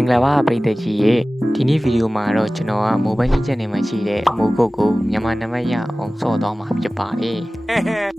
င်္ဂလာပါပရိသတ်ကြီးရေဒီနေ့ဗီဒီယိုမှာတော့ကျွန်တော်က mobile legend နဲ့မှာရှိတဲ့အမိုးကုတ်ကိုမြန်မာနံပါတ်ရအောင်စော့သွားမှာဖြစ်ပါတယ်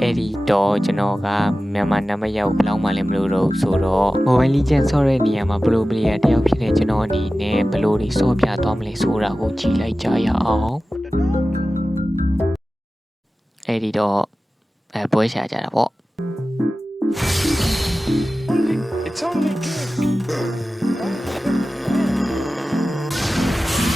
အဲ့ဒီတော့ကျွန်တော်ကမြန်မာနံပါတ်ရကိုဘယ်လောက်မှလည်းမလို့တော့ဘူးဆိုတော့ mobile legend စော့တဲ့နေရာမှာ pro player တယောက်ဖြစ်တဲ့ကျွန်တော်အနေနဲ့ဘယ်လိုတွေစော့ပြသွားမလဲဆိုတာကိုကြည့်လိုက်ကြရအောင်အဲ့ဒီတော့အဲပွဲရှာကြတာပေါ့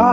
ဟာ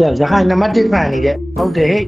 ရရခိုင်နံပါတ်1ဖန်နေတဲ့ဟုတ်တယ်ဟဲ့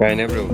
ဘယ်နဲ့ဘလို့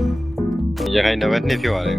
ရခိုင်နံပါတ်2ဖြစ်သွားတယ်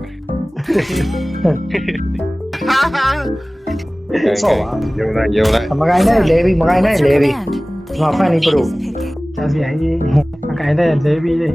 ဆော့ပါရုံလိုက်ရုံလိုက်မကိုင်းနဲ့လဲပြီးမကိုင်းနဲ့လဲပြီးဒီမှာဖန်နေပရိုကျန်စီအရင်အကိုင်းတဲ့လဲပြီးလေ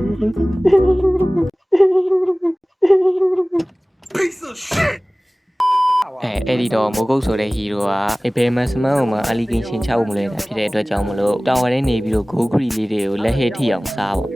အဲအဲ့ဒီတော့မိုးကုတ်ဆိုတဲ့ဟီရိုကဘယ်မတ်စမန်ကိုမှအလီကင်းရှင်းချဖို့မလွယ်တာဖြစ်တဲ့အတွက်ကြောင့်မလို့တာဝါထဲနေပြီးတော့ဂိုးခရီလေးတွေကိုလက်ဟစ်ထိအောင်စားပေါ့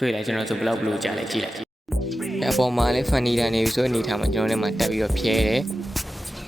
တွေ့လိုက်ကျွန်တော်ဆိုဘလောက်ဘလို့ကြားလဲကြည့်လိုက်အဲအပေါ်မှာလည်း funny တာနေပြီဆိုအနေထားမှာကျွန်တော်လည်းမှတက်ပြီးတော့ဖြဲတယ်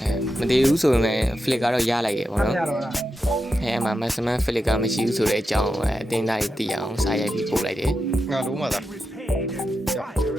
အဲမတည်ဘူးဆိုပေမဲ့ flick ကတော့ရလိုက်ရပေါ့နော်ရတော့လားအဲအမှမတ်စမန် flick ကမရှိဘူးဆိုတဲ့အကြောင်းအဲအတင်းသားတွေသိအောင်စားရိုက်ပြီးပို့လိုက်တယ်ငါလုံးမလား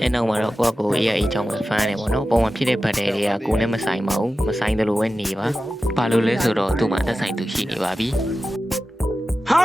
အဲနောက်မှာတော့ကိုယ့်ကိုယ် AI အကြောင်းကိုဖမ်းတယ်ပေါ့နော်ပုံမှန်ဖြစ်တဲ့ဘတ်တွေကကိုယ်နဲ့မဆိုင်ပါဘူးမဆိုင်တယ်လို့ပဲနေပါဘာလို့လဲဆိုတော့သူ့မှာသက်ဆိုင်သူရှိနေပါပြီဟာ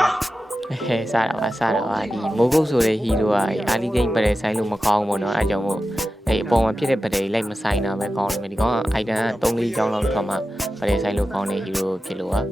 ဟဲ့စားတာပါစားတာပါဒီမိုးကုတ်ဆိုတဲ့ဟီရိုကအာလီဂိမ်းပရဲဆိုင်လို့မကောင်းဘူးပေါ့နော်အဲကြောင့်မို့အဲအပေါ်မှာဖြစ်တဲ့ဘတ်တွေလိုက်မဆိုင်တာပဲကောင်းတယ်ဒီကောင်ကအိုက်တန်က3 4ချောင်းလောက်ထွက်မှပရဲဆိုင်လို့ကောင်းတဲ့ဟီရိုဖြစ်လို့อ่ะ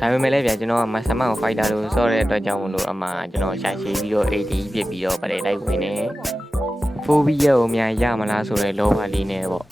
ဒါပေမဲ့လည်းဗျာကျွန်တော်ကမဆမန်ကိုဖိုက်တာလို့စောတဲ့အတွက်ကြောင့်မလို့အမှကျွန်တော်ရှာရှည်ပြီးတော့ AD ပြစ်ပြီးတော့ပရဲလိုက်ဝင်နေ ဖိုဘီယာကိုများရမလားဆိုတဲ့လောဘလေးနဲ့ပေါ့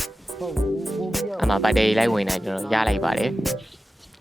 အမှဘတ်တွေလိုက်ဝင်တာကျွန်တော်ရလိုက်ပါတယ်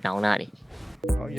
နောင်နာလေး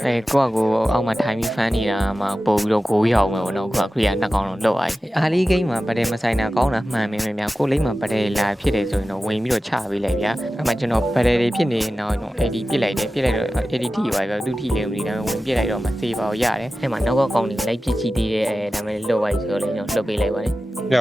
အဲကိုကကိုအောက်မှာထိုင်ပြီးဖမ်းနေတာမှပို့ပြီးတော့ကိုရောက်မယ်ပေါ့နော်ကိုကခရီးယာနှစ်ကောင်တော့လောက်အားအာလီဂိမ်းမှာပဒဲမဆိုင်တာကောင်းတာမှန်မင်းပဲများကိုလိမ့်မှာပဒဲလာဖြစ်တယ်ဆိုရင်တော့ဝင်ပြီးတော့ချပေးလိုက်ဗျာအဲ့မှာကျွန်တော်ပဒဲတွေဖြစ်နေရင်တော့ကျွန်တော် AD ပြစ်လိုက်တယ်ပြစ်လိုက်တော့ AD ထိပါပဲသူထိလည်းမသိဒါပေမဲ့ဝင်ပြစ်လိုက်တော့မစေးပါဘူးရတယ်အဲ့မှာနောက်ကကောင်တွေလိုက်ပြစ်ချီသေးတယ်အဲဒါပေမဲ့လွတ်သွားပြီဆိုတော့လည်းကျွန်တော်လွတ်ပေးလိုက်ပါတယ်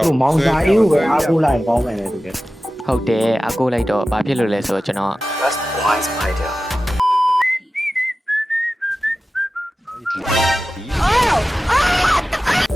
သူမောင်စာအေးကိုပဲအားကိုးလိုက်ကောင်းမယ်လေသူကဟုတ်တယ်အကိုလိုက်တော့ဘာဖြစ်လို့လဲဆိုတော့ကျွန်တော်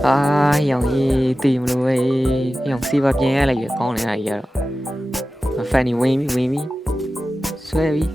အာရောင်ကြီးတည်မလို့ပဲရောင်စီပါပြင်ရလိုက်ရကောင်းနေတာကြီးကတော့ဖန်နီဝင်းပြီးဝင်းပြီးဆွဲပြီး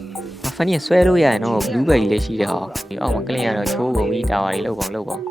ဖန်နီဆွဲလို့ရရင်တော့ဘလူးဘယ်ကြီးလည်းရှိတယ်ဟောဒီအောက်မှာကလင်ကတော့ချိုးကုန်ပြီးတာဝါလေးလောက်ကောင်လောက်ကောင်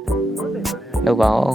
လောက်ကောင်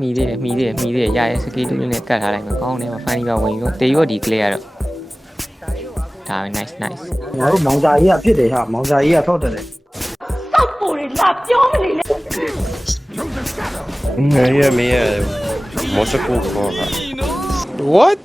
မိသေးတယ်မိသေးတယ်မိသေးတယ်ရရဲစကေးတူးလေးနဲ့ကတ်ထားလိုက်မှာကောင်းတယ်ဖန်နီပါဝင်ပြီးတေရောဒီကလေးကတော့ဒါပဲ nice nice ငါတို့မောင်စာအေးကဖြစ်တယ်ဟာမောင်စာအေးကထောက်တယ်လေမင်းရမင်းရမော်စကူ ခေါ်ဟာ What?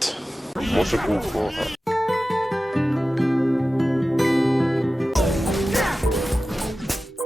မော်စကူခေါ်ဟာ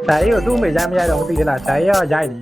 ဒါရီကိုသူ့မိရမရတော့မသိဘူးလားဒါရီကရိုက်နေ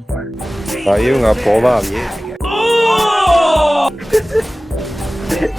ဒါရုံငါပေါ်ပါပြီ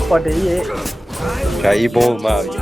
ပေါ်တယ်ရေဒါဤပေါ်မှာပြီ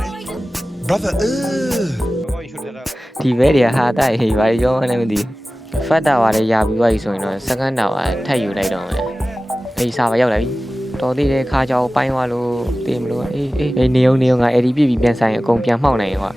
Brother, uh. ဒီဘဲတွေကဟာတိုက်ဟေးဘာကြောမှလည်းမသိ ဖတ်တာပါလေရပြီးသွားပြီဆိုရင်တော့စကန်တာပါထပ်ယူလိုက်တော့မယ်အေးစာပါရောက်လာပြီတော်သေးတယ်ခါကြောင်ပိုင်းသွားလို့တေးမလို့အေးအေးအေးနေုံနေုံငါအဲ့ဒီပြည့်ပြီးပြန်ဆိုင်အကုန်ပြန်မှောက်နိုင်ရင်ကွာ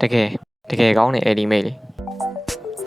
တကယ်တကယ်ကောင်းတယ်အဲ့ဒီမိတ်လေ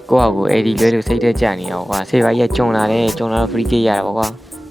ကိုယ့်ဟာကိုအဲ့ဒီလွဲလို့စိတ်ထဲကြနေအောင်ကွာဆေးပါရက်ကျုံလာတယ်ကျုံလာတော့ free kick ရတာပေါ့ကွာ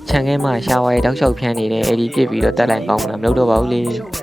ခြံခဲမှာရှာဝါရဲ့တောက်လျှောက်ဖျန်းနေတယ်အဲ့ဒီပြစ်ပြီးတော့တက်လိုက်ကောင်းမလားမလုပ်တော့ပါဘူးလေ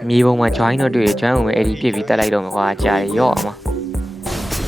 မြေပုံမှာ join တော့တွေ့တယ် join ဝင်အဲ့ဒီပြစ်ပြီးတက်လိုက်တော့မှာကွာကြားရရော့အောင်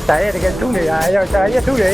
ဒါရီတကယ်ထုနေရရောဒါရီထုနေ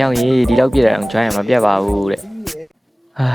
ရောက်ရေးဒီလောက်ပြည့်တယ်အောင် join ရမှာပြတ်ပါဘူးတဲ့ဟာ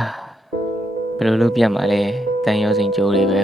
ဘယ်လိုလုပ်ပြတ်မှာလဲတန်ရောစင်ကြိုးတွေပဲ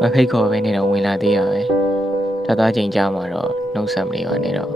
မဖိတ်ခေါ်ပဲနေတော့ဝင်လာသေးရပဲတသားချိန်ကြာမှာတော့နှုတ်ဆက်မနေပါနဲ့တော့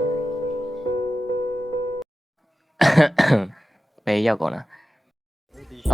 ဘယ်ရောက်ကောလား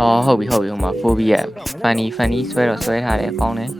အော်ဟုတ်ပြီဟုတ်ပြီဟိုမှာဖိုးပြီးရဖန်နီဖန်နီဆွဲတော့ဆွဲထားတယ်ကောင်းတယ်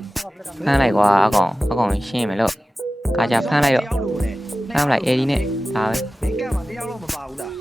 ဖမ်းလိုက်ကွာအကောင်အကောင်ရှင်းမယ်လို့ခါကြဖမ်းလိုက်တော့ ဖမ်းလိုက်အေဒီနဲ့ဒါပဲကဲမှာတရားတော့မပါဘူးလား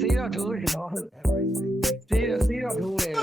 သေတော့ထိုးတယ်နော်သေတော့သေတော့ထိုးတယ်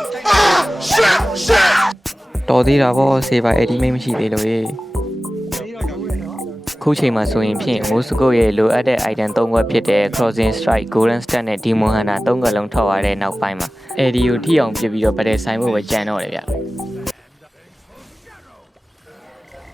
တော်သေးတာဗောဆေးပါအေဒီမိတ်မရှိသေးလို့ရေသေတော့ထိုးတယ်နော်ခုချိန်မှာဆိုရင်ဖြင့် Moscow ရဲ့လိုအပ်တဲ့ item ၃ခွက်ဖြစ်တဲ့ Crossing Strike, Golden Stat နဲ့ Demon Hunter ၃ခွက်လုံးထောက်ရတဲ့နောက်ပိုင်းမှာ AD ကိုထိအောင်ပြစ်ပြီးတော့ဗတဲ့ဆိုင်ဖို့ပဲကြံတော့တယ်ဗျ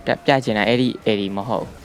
ပြပြချင်တာအဲ့ဒီ AD မဟုတ်ဘူးအ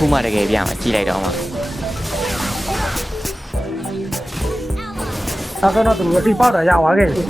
ခုမှတကယ်ပြမှာကြည့်လိုက်တော့မှနောက်ဆုံးတော့သူအစီပေါက်တာရသွားခဲ့ပြီ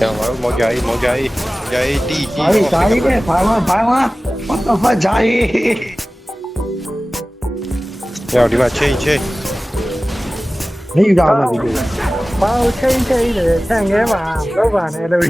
ကြောင်ပါမောင်ကြအေးမောင်ကြအေးကြအေးတီတီဘာကြီးဘာကြီးနဲ့ဘာမှဘာမှ what the fuck ဂျာကြီးကြောင်ဒီမှာချင်းချင်းနေယူတော့မယ်ဒီလိုဘာလို့ချင်းချင်းနေဆန်ခဲပါလောက်ပါနဲ့လို့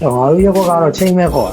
ဟောရုပ်ကတော့ချိန်မဲ့ခေါ်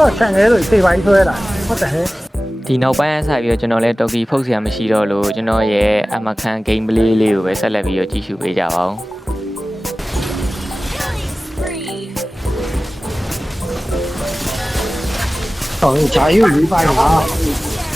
တော့ဆန်ခဲလို့စေပါကြီးဆွဲတာဟုတ်တယ်ဟဲ့ဒီနောက်ပိုင်းအစားပြီးတော့ကျွန်တော်လည်းတော်ကီဖုတ်ဆရာမရှိတော့လို့ကျွန်တော်ရဲ့အမခန် game play လေးကိုပဲဆက်လက်ပြီးတော့ကြည့်ရှုပေးကြပါဦးဟောဂျာကြီးကိုယူပါလား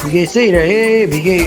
ဒီကေစိတ်ရဟေးဒီကေ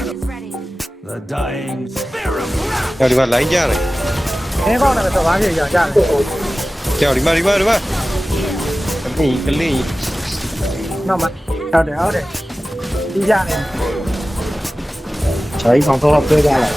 ကြောင်ဒီမှာလိုင်းကြတယ်အဲကောင်းတယ်ဆိုပါပြီကြာကြာကြောင်ဒီမှာဒီမှာဒီမှာကလင်းကလ င်းနောက်မှဟုတ်တယ်ဟုတ်တယ်ဒီကြနေဂျာကြီးကောင်တော့ပြေးကြလာ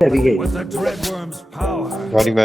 တယ်ဒီကေကြောင်ဒီမှာ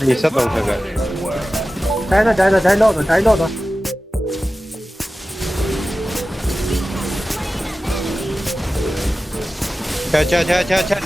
ဒီဆက်တော့ဆက်ကတိုင်းတော့တိုင်းတော့တိုင်းတော့တိုင်းတော့တော့ချာချာချာချာချာ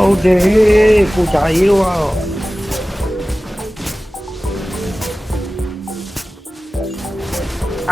ဟုတ်တယ်ကိုဂျာကြီးတော့အဲ့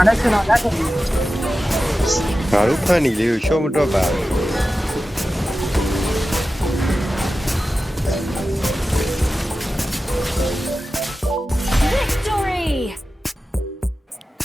ဒါကနော်လက်ကိုငါတို့ဖန်နီလေးကိုရှော့မတော့ပါဘူး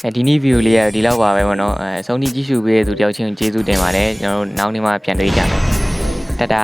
အဲဒီနေ့ view လေးကဒီလောက်ပါပဲပေါ့နော်အဲအဆုံးထိကြည့်ရှုပေးတဲ့သူတယောက်ချင်းကျေးဇူးတင်ပါတယ်ကျွန်တော်တို့နောက်နေ့မှပြန်တွေ့ကြမယ်တတာ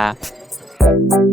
Thank you.